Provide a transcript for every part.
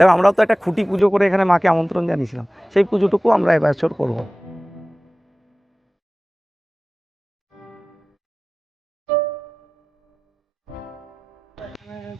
এবং আমরাও তো একটা খুঁটি পুজো করে এখানে মাকে আমন্ত্রণ জানিয়েছিলাম। সেই পুজোটুকু আমরা এবছর করব।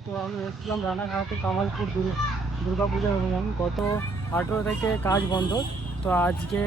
তো আমি এসেছিলাম রানাঘাটে কামালপুর দুর্গা পূজা অভিযান গত আঠেরো থেকে কাজ বন্ধ। তো আজকে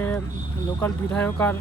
লোকাল বিধায়ক আর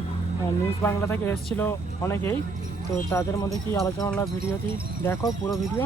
নিউজ বাংলা থেকে এসেছিল অনেকেই। তো তাদের মধ্যে কি আলোচনা হলো ভিডিওটি দেখো পুরো ভিডিও।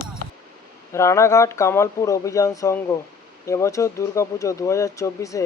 রানাঘাট কামালপুর অভিযান সংঘ এবছর দুর্গাপুজো দু হাজার চব্বিশে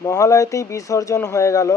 মহালয়তেই বিসর্জন হয়ে গেল।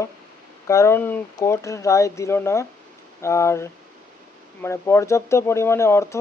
কারণ কোর্ট রায় দিল না। আর মানে পর্যাপ্ত পরিমাণে অর্থ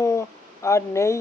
আর নেই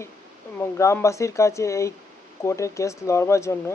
গ্রামবাসীর কাছে এই কোর্টে কেস লড়বার জন্য।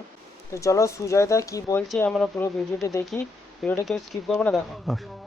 তো চলো সুজয়দা কি বলছে আমরা পুরো ভিডিওটি দেখি। ভিডিওটা কেউ স্কিপ করবে না দেখো।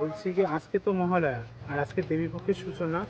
বলছি কি, আজকে তো মহালয়া, আর আজকে দেবীপক্ষের সূচনা।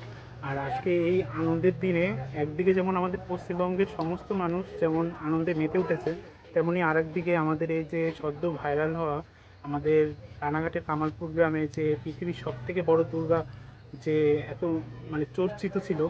আর আজকে এই আনন্দের দিনে একদিকে যেমন আমাদের পশ্চিমবঙ্গের সমস্ত মানুষ যেমন আনন্দে মেতে উঠেছে তেমনি আরেকদিকে আমাদের এই যে সদ্য ভাইরাল হওয়া আমাদের রানাঘাটের কামালপুর গ্রামে যে পৃথিবীর সব থেকে বড় দুর্গা যে এত মানে চর্চিত ছিল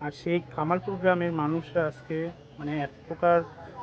আর সেই কামালপুর গ্রামের মানুষরা আজকে মানে এক প্রকার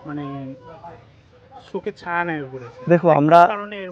মানে শোকের ছায়া নেয় পড়েছে দেখো আমরা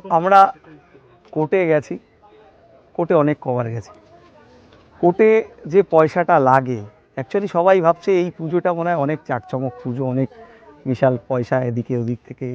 আমরা কোর্টে গেছি কোর্টে অনেক কবার গেছি। কোর্টে যে পয়সাটা লাগে অ্যাকচুয়ালি সবাই ভাবছে এই পুজোটা মনে হয় অনেক চাকচমক পুজো, অনেক বিশাল পয়সা এদিকে ওদিক থেকে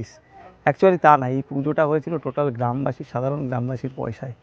অ্যাকচুয়ালি তা না, এই পুজোটা হয়েছিল টোটাল গ্রামবাসী সাধারণ গ্রামবাসীর পয়সায়।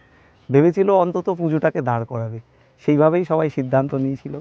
ভেবেছিল অন্তত পুজোটাকে দাঁড় করাবে। সেইভাবেই সবাই সিদ্ধান্ত নিয়েছিল।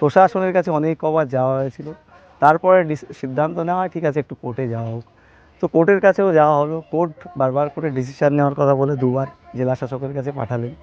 প্রশাসনের কাছে অনেক কবার যাওয়া হয়েছিল। তারপরে সিদ্ধান্ত নেওয়া হয়, ঠিক আছে, একটু কোর্টে যাওয়া হোক। তো কোর্টের কাছেও যাওয়া হলো। কোর্ট বারবার করে ডিসিশন নেওয়ার কথা বলে দুবার জেলা শাসকের কাছে পাঠালেন।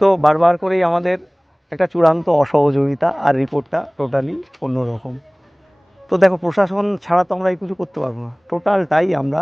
তো বারবার করেই আমাদের একটা চূড়ান্ত অসহযোগিতা আর রিপোর্টটা টোটালি অন্যরকম। তো দেখো, প্রশাসন ছাড়া তো আমরা এই কিছু করতে পারব না। টোটালটাই আমরা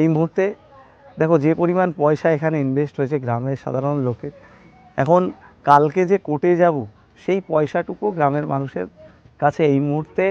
এই মুহূর্তে, দেখো, যে পরিমাণ পয়সা এখানে ইনভেস্ট হয়েছে গ্রামের সাধারণ লোকের, এখন কালকে যে কোর্টে যাব, সেই পয়সাটুকু গ্রামের মানুষের কাছে এই মুহূর্তে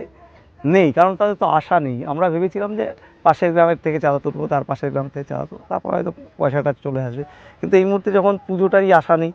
নেই। কারণ তাদের তো আশা নেই। আমরা ভেবেছিলাম যে পাশের গ্রামের থেকে চাঁদা তুলবো, তার পাশের গ্রাম থেকে চাঁদা তুলবো, তারপর হয়তো পয়সাটা চলে আসবে। কিন্তু এই মুহূর্তে যখন পুজোটারই আশা নেই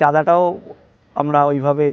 চাঁদাটাও আমরা ওইভাবে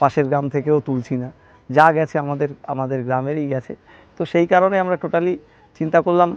পাশের গ্রাম থেকেও তুলছি না। যা গেছে আমাদের আমাদের গ্রামেরই গেছে। তো সেই কারণে আমরা টোটালি চিন্তা করলাম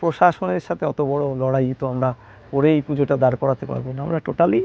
প্রশাসনের সাথে অত বড় লড়াই তো আমরা করে এই পুজোটা দাঁড় করাতে পারব না। আমরা টোটালি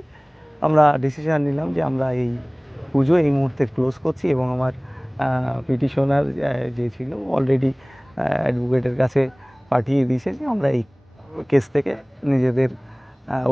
আমরা ডিসিশান নিলাম যে আমরা এই পুজো এই মুহূর্তে ক্লোজ করছি এবং আমার পিটিশনার যে ছিল অলরেডি অ্যাডভোকেটের কাছে পাঠিয়ে দিয়েছে যে আমরা এই কেস থেকে নিজেদের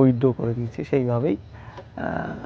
উইথড্র করে দিয়েছি। সেইভাবেই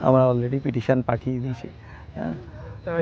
আমরা অলরেডি পিটিশন পাঠিয়ে দিয়েছি। হ্যাঁ।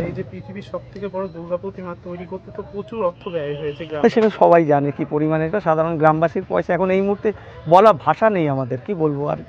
এই যে পৃথিবীর সব থেকে বড় দুর্গা প্রতিমা তৈরি করতে তো প্রচুর অর্থ ব্যয় হয়েছে সেটা সবাই জানে কি পরিমাণে। এটা সাধারণ গ্রামবাসীর পয়সা। এখন এই মুহূর্তে বলা ভাষা নেই আমাদের কি বলব? আর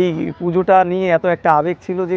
এই পুজোটা নিয়ে এত একটা আবেগ ছিল যে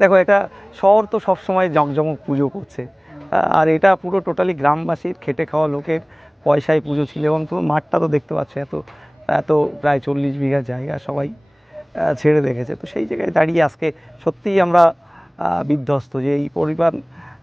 দেখো এটা শহর তো সবসময় জমজমক পুজো করছে। আর এটা পুরো টোটালি গ্রামবাসীর খেটে খাওয়া লোকের পয়সায় পুজো ছিল এবং পুরো মাঠটা তো দেখতে পাচ্ছ এত এত প্রায় চল্লিশ বিঘা জায়গা সবাই ছেড়ে দেখেছে তো সেই জায়গায় দাঁড়িয়ে আজকে সত্যিই আমরা বিধ্বস্ত যে এই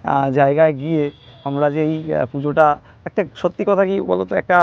আহ, জায়গায় গিয়ে আমরা যে এই পুজোটা একটা সত্যি কথা কি বলতো একটা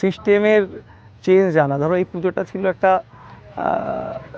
সিস্টেমের চেঞ্জ আনা। ধরো এই পুজোটা ছিল একটা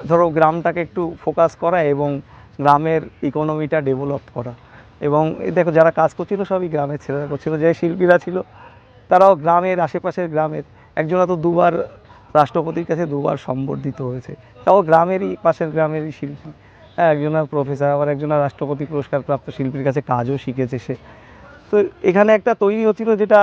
ধরো গ্রামটাকে একটু ফোকাস করা এবং গ্রামের ইকোনমিটা ডেভেলপ করা। এবং দেখো যারা কাজ করছিল সবই গ্রামের ছেলেরা করছিল যে শিল্পীরা ছিল তারাও গ্রামের, আশেপাশের গ্রামের। একজনা তো দুবার রাষ্ট্রপতির কাছে দুবার সম্বর্ধিত হয়েছে। তাও গ্রামেরই, পাশের গ্রামেরই শিল্পী। হ্যাঁ একজনা প্রফেসর আবার একজনা রাষ্ট্রপতি পুরস্কার প্রাপ্ত শিল্পীর কাছে কাজও শিখেছে সে। তো এখানে একটা তৈরি হচ্ছিল যেটা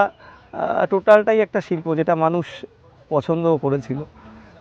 টোটালটাই একটা শিল্প যেটা মানুষ পছন্দও করেছিল।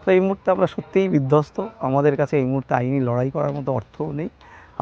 তো এই মুহূর্তে আমরা সত্যিই বিধ্বস্ত। আমাদের কাছে এই মুহূর্তে আইনি লড়াই করার মতো অর্থও নেই।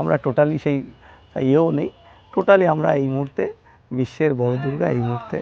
আমরা টোটালি সেই ইয়েও নেই। টোটালি আমরা এই মুহূর্তে বিশ্বের বড় দুর্গা এই মুহূর্তে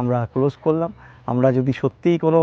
আমরা ক্লোজ করলাম। আমরা যদি সত্যিই কোনো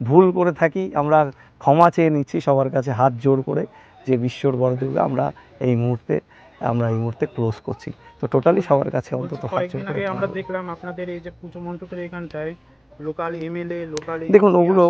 ভুল করে থাকি আমরা ক্ষমা চেয়ে নিচ্ছি সবার কাছে হাত জোর করে যে বিশ্বর বড় দুর্গা আমরা এই মুহূর্তে আমরা এই মুহূর্তে ক্লোজ করছি। তো টোটালি সবার কাছে অন্তত হাত জোর করে আমরা দেখলাম আপনাদের এই যে পুজো মণ্ডপের এখানটায় লোকাল এমএলএ লোকাল দেখুন ওগুলো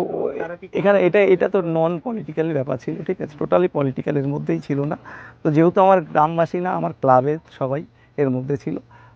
এখানে এটা এটা তো নন পলিটিক্যাল ব্যাপার ছিল ঠিক আছে? টোটালি পলিটিক্যালের মধ্যেই ছিল না। তো যেহেতু আমার গ্রামবাসী না আমার ক্লাবের সবাই এর মধ্যে ছিল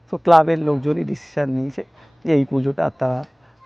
তো ক্লাবের লোকজনই ডিসিশান নিয়েছে। এই পুজোটা তারা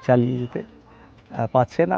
চালিয়ে যেতে পারছে না।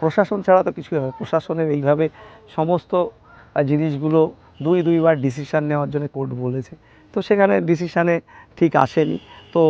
প্রশাসন ছাড়া তো কিছু হবে প্রশাসনের এইভাবে সমস্ত জিনিসগুলো দুই দুইবার ডিসিশান নেওয়ার জন্য কোর্ট বলেছে। তো সেখানে ডিসিশানে ঠিক আসেনি। তো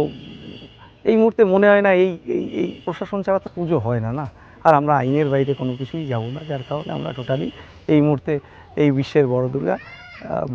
এই মুহূর্তে মনে হয় না এই এই এই প্রশাসন ছাড়া তো পুজো হয় না না? আর আমরা আইনের বাইরে কোনো কিছুই যাব না। যার কারণে আমরা টোটালি এই মুহূর্তে এই বিশ্বের বড় দুর্গা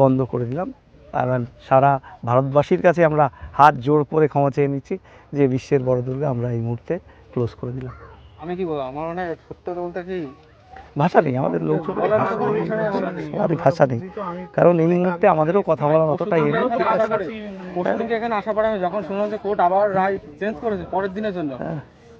বন্ধ করে দিলাম। আর সারা ভারতবাসীর কাছে আমরা হাত জোর করে ক্ষমা চেয়ে নিচ্ছি যে বিশ্বের বড় দুর্গা আমরা এই মুহূর্তে ক্লোজ করে দিলাম। আমি কি বলব আমার মনে হয় সত্য বলতে কি? ভাষা নেই আমাদের লোক। আমাদের ভাষা নেই। কারণ এই মুহূর্তে আমাদেরও কথা বলার অতটা ইয়ে নেই। এখানে আসার পরে আমি যখন শুনলাম যে কোর্ট আবার রায় চেঞ্জ করেছে পরের দিনের জন্য হ্যাঁ।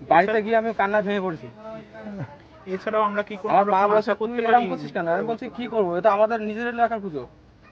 বাড়িতে গিয়ে আমি কান্না ভেঙে পড়েছি। এছাড়াও আমরা কি কোনো আমার মা বলছে করতে কেন? আমি বলছি কি করব? এটা আমাদের নিজের এলাকার পুজো।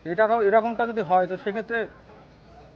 এটা এরকমটা যদি হয় তো সেক্ষেত্রে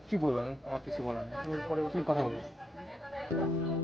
কি বলব আমি? আমার কিছু বলার নেই। কি কথা বলব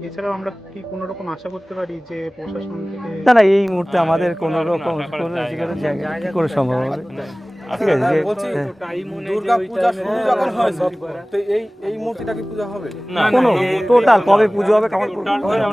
এছাড়াও আমরা কি কোনো রকম আশা করতে পারি যে প্রশাসন থেকে না না এই মুহূর্তে আমাদের কোনো রকম কোনো জায়গায় কি করে সম্ভব হবে? ঠিক আছে যে বলছি হ্যাঁ। দুর্গা পূজা শুরু যখন হয়েছে তো এই এই মূর্তিটা কি পূজা হবে? কোনো টোটাল কবে পুজো হবে? কামালপুর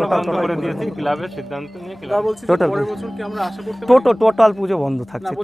টোটাল করে দিয়েছি ক্লাবের সিদ্ধান্ত নিয়ে ক্লাব বলছি পরের বছর কি আমরা আশা করতে টোটো টোটাল পুজো বন্ধ থাকছে না।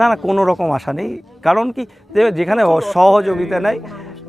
না না কোনো রকম আশা নেই। কারণ কি যেখানে অ- সহযোগিতা নাই।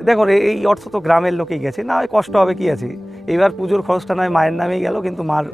দেখো এই অর্থ তো গ্রামের লোকেই গেছে। না হয় কষ্ট হবে কি আছে? এবার পুজোর খরচটা নয় মায়ের নামেই গেল কিন্তু মার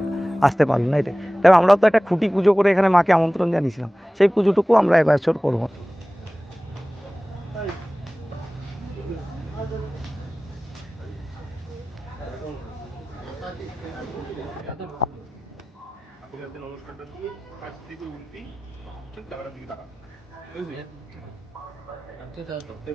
আসতে পারল না এটা তবে আমরাও তো একটা খুঁটি পুজো করে এখানে মাকে আমন্ত্রণ জানিয়েছিলাম। সেই পুজোটুকু আমরা এবছর করব।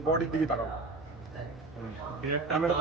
বডির দিকে তাকাও ক্যামেরা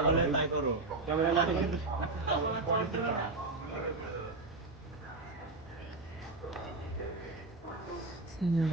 三六五。